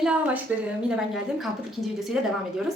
Selam aşklarım. Yine ben geldim. Kampın ikinci videosuyla devam ediyoruz.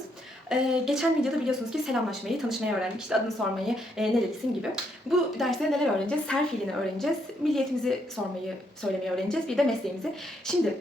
Ee, geçen videoda biliyorsunuz ki selamlaşmayı, tanışmayı öğrendik. İşte adını sormayı, e, nerelisin gibi. Bu derste neler öğreneceğiz? Ser fiilini öğreneceğiz. Milliyetimizi sormayı, söylemeyi öğreneceğiz. Bir de mesleğimizi. Şimdi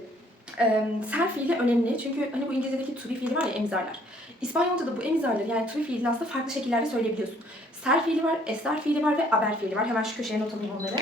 e, ser fiili önemli. Çünkü hani bu İngilizce'deki to be fiili var ya emizarlar. İspanyolca'da bu emizarları yani to be fiilini aslında farklı şekillerde söyleyebiliyorsun. Ser fiili var, estar fiili var ve aber fiili var. Hemen şu köşeye not alayım onları.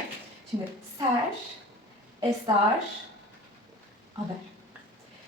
Şimdi ser, estar, haber.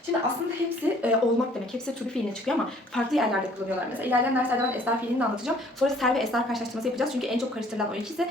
Şimdi aslında hepsi e, olmak demek. Hepsi to be fiiline çıkıyor ama farklı yerlerde kullanıyorlar. Mesela ilerleyen derslerde ben esrar fiilini de anlatacağım. Sonra ser ve esrar karşılaştırması yapacağız. Çünkü en çok karıştırılan o ikisi.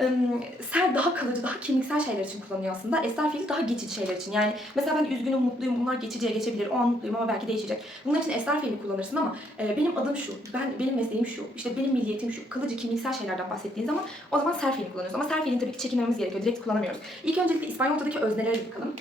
Im, ser daha kalıcı, daha kimiksel şeyler için kullanılıyor aslında. Esrar fiili daha geçici şeyler için. Yani mesela ben üzgünüm, mutluyum bunlar geçiciye geçebilir. O an mutluyum ama belki değişecek. Bunlar için esrar fiili kullanırsın ama e, benim adım şu, ben benim mesleğim şu, işte benim milliyetim şu, kalıcı kimiksel şeylerden bahsettiğin zaman o zaman ser fiilini kullanıyoruz. Ama ser fiilini tabii ki çekinmemiz gerekiyor. Direkt kullanamıyoruz. İlk öncelikle İspanyolca'daki öznelere bakalım.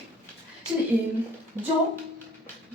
Şimdi e, Joe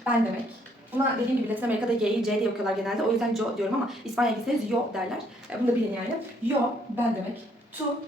ben demek. Buna dediğim gibi Latin Amerika'da G'yi C diye okuyorlar genelde. O yüzden Joe diyorum ama İspanya'ya gitseniz yo derler. E, bunu da bilin yani. Yo ben demek. Tu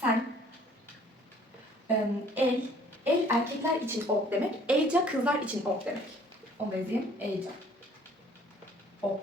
sen. Em, el el erkekler için o demek. Elca kızlar için o demek. Onu da yazayım. Elca. O.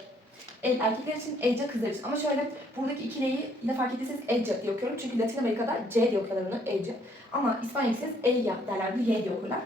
El erkekler için, elca kızlar için. Ama şöyle buradaki ikileyi yine fark ettiyseniz elca diye okuyorum. Çünkü Latin Amerika'da C diye okuyorlar onu elca. Ama İspanya'ya gitseniz elya derler. Bir Y diye okurlar.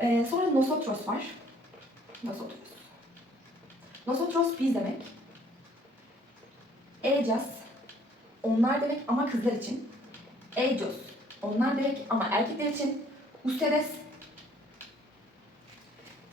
Ee, sonra nosotros var. Nosotros. Nosotros biz demek. Ellas onlar demek ama kızlar için. Ellos onlar demek ama erkekler için. Ustedes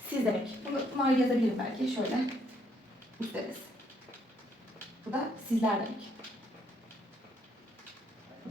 siz demek. Bunu, ayrı yazabilirim belki şöyle. Ustedes. Bu da sizler demek.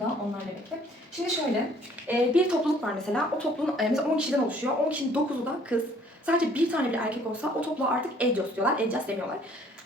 Da onlar demekti. Şimdi şöyle, e, bir topluluk var mesela. O topluluğun e, mesela 10 kişiden oluşuyor. 10 kişinin 9'u da kız. Sadece bir tane bile erkek olsa o topluluğa artık elcos diyorlar. Elcas demiyorlar.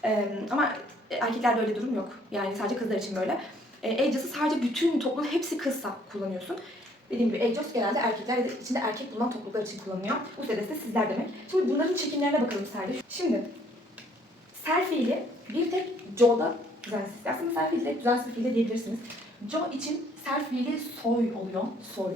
E, ama erkeklerde öyle durum yok. Yani sadece kızlar için böyle. E, sadece bütün topluluğun hepsi kızsa kullanıyorsun. Dediğim gibi elcos genelde erkekler içinde erkek bulunan topluluklar için kullanılıyor. Bu de sizler demek. Şimdi bunların çekimlerine bakalım serde. Şimdi ser fiili bir tek Jo'da düzensiz. Aslında ser fiili de düzensiz fiilde diyebilirsiniz. Jo için ser fiili soy oluyor. Soy.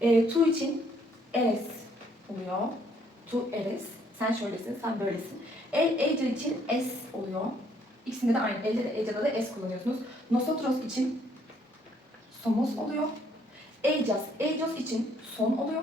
E, tu için eres oluyor. Tu eres. Sen şöylesin, sen böylesin. El, ecer için es oluyor. İkisinde de aynı. Elde de ecada da es kullanıyorsunuz. Nosotros için somos oluyor. Ellas, ellos için son oluyor.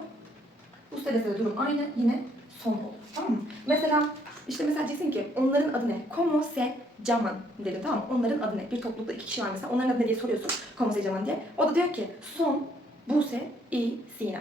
Ustedes de durum aynı. Yine son olur. Tamam mı? Mesela işte mesela diyeceksin ki onların adı ne? Como se llaman dedim tamam mı? Onların adı ne? Bir toplulukta iki kişi var mesela. Onların adı ne diye soruyorsun. Como se llaman diye. O da diyor ki son, buse, y, sina.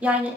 Yani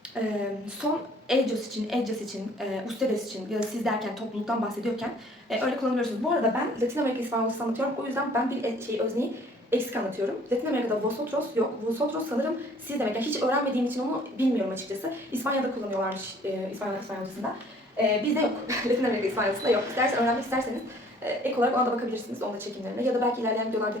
e, son elcos için, elcas için, e, ustedes için ya da siz derken topluluktan bahsediyorken e, öyle kullanabiliyorsunuz. Bu arada ben Latin Amerika İspanyolcası anlatıyorum. O yüzden ben bir şey özneyi eksik anlatıyorum. Latin Amerika'da vosotros yok. Vosotros sanırım siz demek. Yani hiç öğrenmediğim için onu bilmiyorum açıkçası. İspanya'da kullanıyorlarmış e, İspanyol İspanyolcasında. E, bizde yok. Latin Amerika İspanyolcasında yok. İsterseniz öğrenmek isterseniz e, ek olarak ona da bakabilirsiniz. Onda çekimlerine. Ya da belki ilerleyen videolarda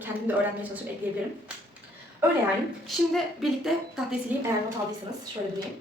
kendim de öğrenmeye çalışıp ekleyebilirim. Öyle yani. Şimdi birlikte tahtayı sileyim eğer not aldıysanız. Şöyle durayım.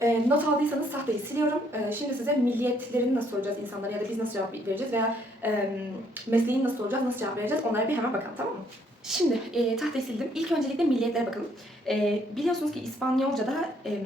E, not aldıysanız tahtayı siliyorum. E, şimdi size milliyetlerini nasıl soracağız insanlara ya da biz nasıl cevap vereceğiz veya e, mesleğini nasıl soracağız, nasıl cevap vereceğiz onlara bir hemen bakalım tamam mı? Şimdi e, tahtayı sildim. İlk öncelikle milliyetlere bakalım. E, biliyorsunuz ki İspanyolca'da e,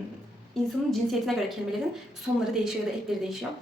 insanın cinsiyetine göre kelimelerin sonları değişiyor ya da ekleri değişiyor.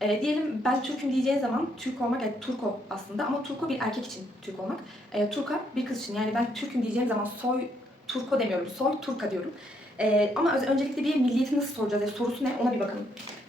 E, diyelim ben Türk'üm diyeceği zaman Türk olmak yani Turko aslında ama Turko bir erkek için Türk olmak. E, Turka bir kız için yani ben Türk'üm diyeceğim zaman soy Turko demiyorum, soy Turka diyorum. E, ama öncelikle bir milliyeti nasıl soracağız, yani sorusu ne ona bir bakalım.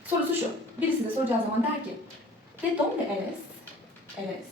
Sorusu şu, birisi de soracağı zaman der ki De donde eres? Eres.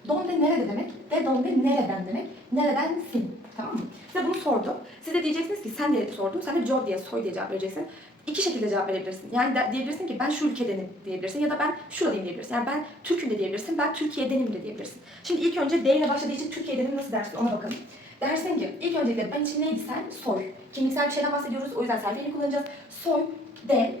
Donde nerede demek? De donde nereden demek? Neredensin? Tamam mı? Size bunu sordu. Siz de diyeceksiniz ki sen diye sordum. Sen de Joe diye soy diye cevap vereceksin. İki şekilde cevap verebilirsin. Yani de, diyebilirsin ki ben şu ülkedenim diyebilirsin ya da ben şuralıyım diyebilirsin. Yani ben Türk'üm de diyebilirsin, ben Türkiye'denim de diyebilirsin. Şimdi ilk önce D ile başladığı için Türkiye'denim nasıl dersin ona bakalım. Dersin ki ilk öncelikle ben için neydi sen? Soy. Kimliksel bir şeyden bahsediyoruz. O yüzden serfiyeli kullanacağız. Soy, D,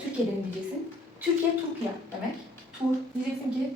Türkiye'denim diyeceksin. Türkiye, Türkiye demek. Tur diyeceksin ki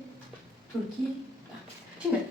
Türkiye. Şimdi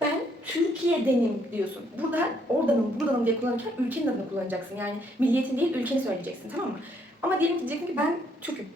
ben Türkiye'denim diyorsun. Burada oradanım, buradanım diye kullanırken ülkenin adını kullanacaksın. Yani milliyetin değil ülkeni söyleyeceksin tamam mı? Ama diyelim ki diyeceksin ki ben Türk'üm.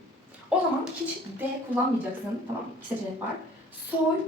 O zaman hiç D kullanmayacaksın. Tamam mı? İki seçenek var. Soy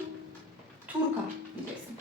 Turka diyeceksin.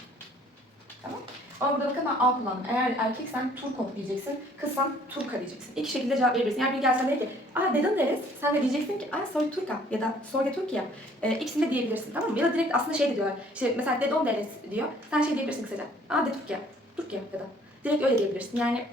Tamam Ama burada bakın ben A kullandım. Eğer erkeksen Turko diyeceksin, kızsan Turka diyeceksin. İki şekilde cevap verebilirsin. Yani biri gelsen der ki, aa dedin deriz. Sen de diyeceksin ki, aa soy Turka ya da soy de Türkiye. Ee, ikisini de diyebilirsin tamam mı? Ya da direkt aslında şey de diyorlar. İşte mesela dedon deriz diyor. Sen şey diyebilirsin kısaca. Aa de Türkiye. Türkiye ya da. Direkt öyle diyebilirsin. Yani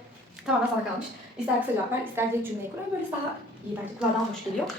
tamamen sana kalmış. İster kısa cevap ver, ister direkt cümleyi kur. Ama Böylesi daha iyi bence. Kulağa daha hoş geliyor.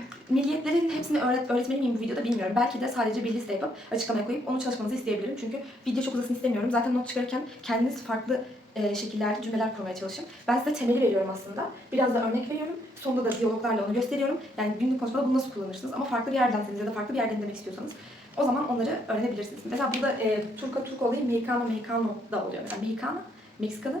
Milliyetlerin hepsini öğret öğretmeli miyim bu videoda bilmiyorum. Belki de sadece bir liste yapıp açıklamaya koyup onu çalışmanızı isteyebilirim. Çünkü video çok uzasın istemiyorum. Zaten not çıkarırken kendiniz farklı e, şekillerde cümleler kurmaya çalışın. Ben size temeli veriyorum aslında. Biraz da örnek veriyorum. Sonunda da diyaloglarla onu gösteriyorum. Yani günlük konuşmada bunu nasıl kullanırsınız ama farklı bir yerdenseniz ya da farklı bir yerden demek istiyorsanız o zaman onları öğrenebilirsiniz. Mesela burada e, Turka Turk olayı Mexicano Mexicano da oluyor. Mesela Mexicano, Meksikalı,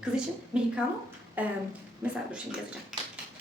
kız için Mexicano. E, mesela dur şimdi yazacağım.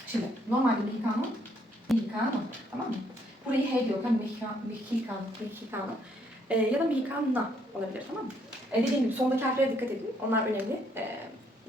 Şimdi normalde Mexicano, Mexicano tamam mı? Burayı H diyor. Ben Mexicano, Mexicano, Mexicano. E, ya da Mexicana olabilir tamam mı? E, dediğim gibi sondaki harflere dikkat edin. Onlar önemli. E,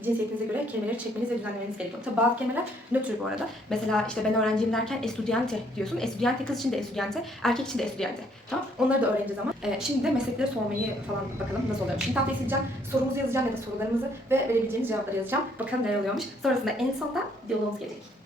cinsiyetinize göre kelimeleri çekmeniz ve düzenlemeniz gerekiyor. Tabii bazı kelimeler nötr bu arada. Mesela işte ben öğrenciyim derken estudiante diyorsun. Estudiante kız için de estudiante, erkek için de estudiante. Tamam? Onları da öğreneceğiz ama. E, şimdi de meslekleri sormayı falan bakalım nasıl oluyormuş. Şimdi tahtaya sileceğim. Sorumuzu yazacağım ya da sorularımızı ve verebileceğiniz cevapları yazacağım. Bakalım neler oluyormuş. Sonrasında en sonda diyalogumuz gelecek.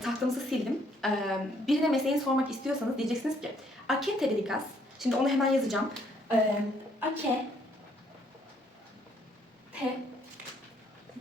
Tahtamızı sildim. Ee, birine mesleğini sormak istiyorsanız diyeceksiniz ki A qué te? Şimdi onu hemen yazacağım. Ee, A qué te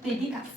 dedicas?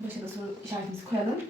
Başa da soru işaretimizi koyalım.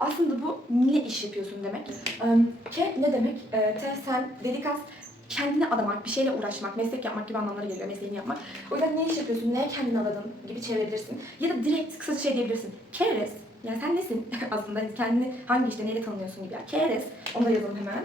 Aslında bu ne iş yapıyorsun demek. Ee, ke ne demek? Ee, te sen dedicas kendine adamak, bir şeyle uğraşmak, meslek yapmak gibi anlamlara geliyor mesleğini yapmak. O yüzden ne iş yapıyorsun, neye kendini adadın gibi çevirebilirsin. Ya da direkt kısaca şey diyebilirsin. Keres, yani sen nesin aslında kendini hangi işte neyle tanımlıyorsun gibi. Keres, onu da yazalım hemen.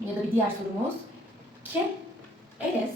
Ya da bir diğer sorumuz. Ke eres.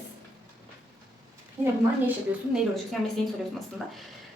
Yine bunlar ne iş yapıyorsun, neyle uğraşıyorsun, yani mesleğini soruyorsun aslında.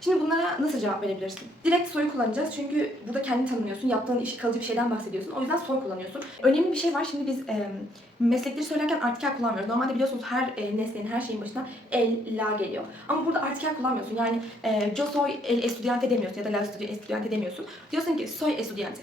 Şimdi bunlara nasıl cevap verebilirsin? Direkt soyu kullanacağız çünkü burada kendini tanımlıyorsun, yaptığın iş kalıcı bir şeyden bahsediyorsun. O yüzden soy kullanıyorsun. Önemli bir şey var, şimdi biz e, meslekleri söylerken artikel kullanmıyoruz. Normalde biliyorsunuz her e, nesnenin, her şeyin başına el, la geliyor. Ama burada artikel kullanmıyorsun. Yani e, yo soy el estudiante demiyorsun ya da la estudiante demiyorsun. Diyorsun ki soy estudiante.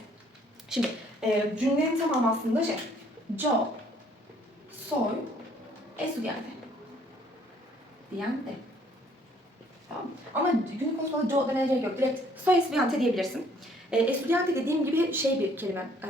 Şimdi e, cümlenin tamamı aslında şey, yo soy estudiante. Diante. Ama günlük konuşmada Joe demene gerek yok. Direkt soy estudiante diyebilirsin. E, estudiante dediğim gibi şey bir kelime. E,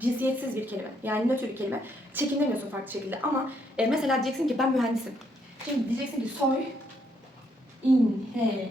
cinsiyetsiz bir kelime. Yani nötr bir kelime. Çekinlemiyorsun farklı şekilde. Ama e, mesela diyeceksin ki ben mühendisim. Şimdi diyeceksin ki soy ingeniera.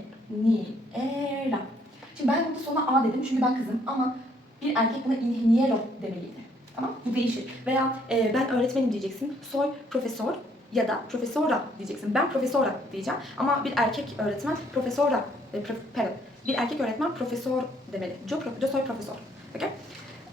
Şimdi ben burada sona A dedim çünkü ben kızım ama bir erkek buna ingeniero demeliydi. Tamam Bu değişir. Veya e, ben öğretmenim diyeceksin. Soy profesör ya da profesora diyeceksin. Ben profesora diyeceğim. Ama bir erkek öğretmen profesora, e, prof, pardon, bir erkek öğretmen profesör demeli. Yo, pro, yo soy profesor. Okay?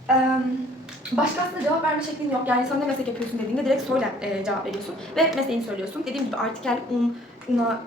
Eee, başka aslında cevap verme şeklin yok. Yani sen ne meslek yapıyorsun dediğinde direkt soyla e, cevap veriyorsun ve mesleğini söylüyorsun. Dediğim gibi artikel una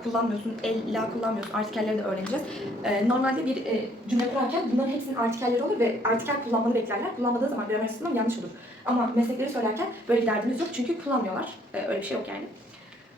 kullanmıyorsun, el, la kullanmıyorsun. Artikelleri de öğreneceğiz. E, normalde bir e, cümle kurarken bunların hepsinin artikelleri olur ve artikel kullanmanı beklerler. Kullanmadığı zaman gramer açısından yanlış olur. Ama meslekleri söylerken böyle bir derdimiz yok çünkü kullanmıyorlar. E, öyle bir şey yok yani.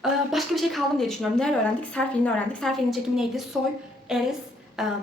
Ee, Başka bir şey kaldı mı diye düşünüyorum. Neler öğrendik? Ser fiilini öğrendik. Ser fiilinin çekimi neydi? Soy, eres, em,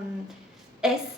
es,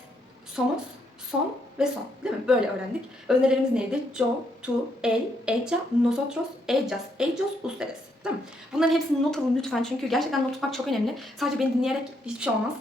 somos, son ve son. Değil mi? Böyle öğrendik. Önerlerimiz neydi? Yo, tu, el, ella, nosotros, ellas, ellos, ustedes. Değil mi? Bunların hepsini not alın lütfen çünkü gerçekten not tutmak çok önemli. Sadece beni dinleyerek hiçbir şey olmaz.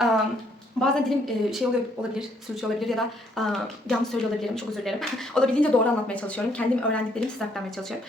Em, Bazen dilim e, şey oluyor olabilir, sürçü olabilir ya da e, yanlış söylüyor olabilirim, çok özür dilerim. Olabildiğince doğru anlatmaya çalışıyorum. Kendim öğrendiklerimi size aktarmaya çalışıyorum.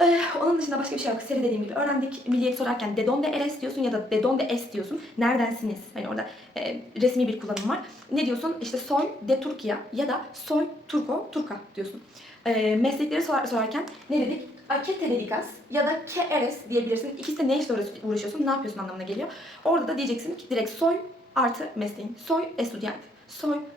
Ee, onun dışında başka bir şey yok. Seri dediğim gibi öğrendik. Milliyet sorarken de donde eres diyorsun ya da de donde es diyorsun. Neredensiniz? Hani orada e, resmi bir kullanım var. Ne diyorsun? İşte soy de Turkiye ya da soy Turko, Turka diyorsun. Ee, meslekleri sor- sorarken ne dedik? A qué te dedicas ya da que eres diyebilirsin. İkisi de ne işle uğraş- uğraşıyorsun, ne yapıyorsun anlamına geliyor. Orada da diyeceksin ki direkt soy artı mesleğin. Soy estudiante, soy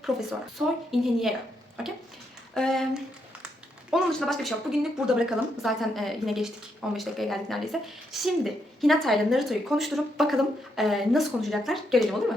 profesor, soy ingeniero. Okay? Ee, onun dışında başka bir şey yok. Bugünlük burada bırakalım. Zaten e, yine geçtik. 15 dakikaya geldik neredeyse. Şimdi Hinata ile Naruto'yu konuşturup bakalım e, nasıl konuşacaklar. Görelim olur mu?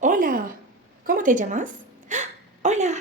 Hola. ¿Cómo te llamas? Hola.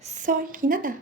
Soy Hinata.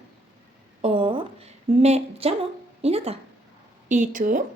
O me llamo Hinata. ¿Y tú?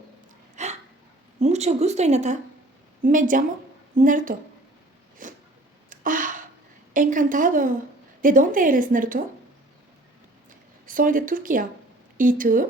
Mucho gusto, Hinata. Me llamo Naruto. Ah, encantado. ¿De dónde eres, Naruto? Soy de Turquía. ¿Y tú?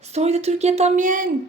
Soy de Turquía también.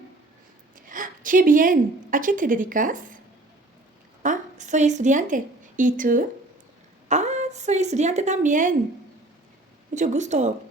Qué bien. ¿A qué te dedicas? Ah, soy estudiante. ¿Y tú? Ah, soy estudiante también. Mucho gusto.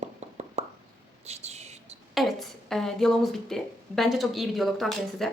Evet, e, diyalogumuz bitti. Bence çok iyi bir diyalogtu aferin size.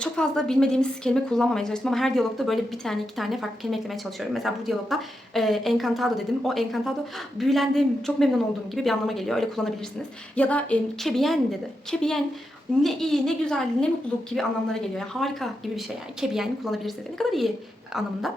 Çok fazla bilmediğimiz kelime kullanmamaya çalıştım ama her diyalogda böyle bir tane iki tane farklı kelime eklemeye çalışıyorum. Mesela bu diyalogda e, encantado dedim. O encantado büyülendim, çok memnun olduğum gibi bir anlama geliyor. Öyle kullanabilirsiniz. Ya da e, que bien dedi. Que bien ne iyi, ne güzel, ne mutluluk gibi anlamlara geliyor. Yani harika gibi bir şey yani. Que bien kullanabilirsiniz. Ne kadar iyi anlamında.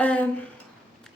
E,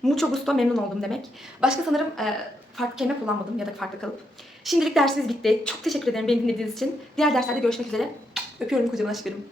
mucho gusto memnun oldum demek. Başka sanırım e, farklı kelime kullanmadım ya da farklı kalıp. Şimdilik dersimiz bitti. Çok teşekkür ederim beni dinlediğiniz için. Diğer derslerde görüşmek üzere. Öpüyorum kocaman aşklarım.